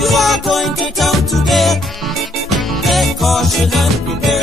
you are going to town today, take caution and prepare.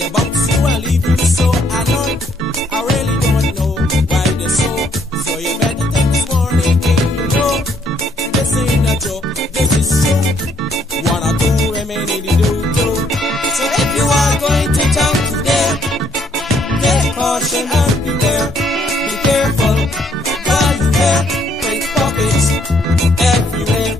And they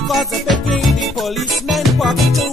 Because they're picking the policemen pocket too.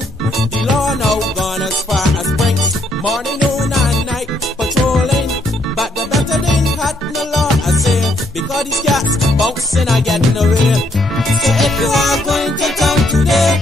The law now gone as far as Brinks. Morning, noon, and night patrolling. But the better than had no law, I say. Because these cats bouncing and getting away. So if you are going to town today,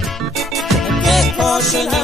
take caution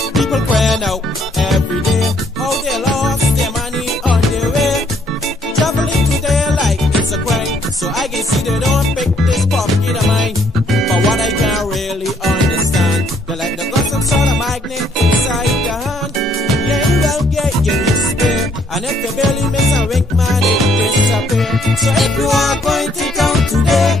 So I can see they don't pick this pocket of mine. But what I can't really understand, they like the got some sort of magnet inside the hand. Yeah, you will get your spare. And if you barely miss a wink, man, it disappear. So if you are going to town today,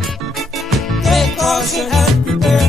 take caution and prepare.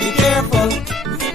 Be careful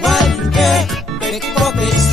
while you there. Pickpockets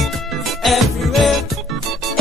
everywhere.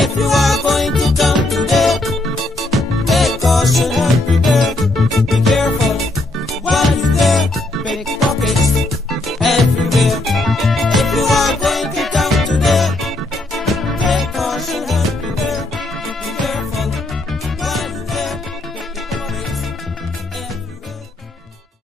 If you are going to town today, take caution